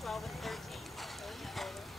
12 and 13.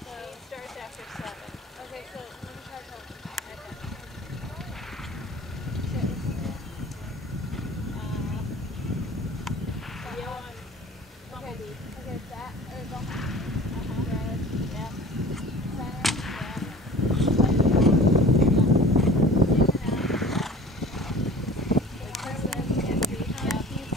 So it starts after 7. Okay, so let me try to help. Um, okay.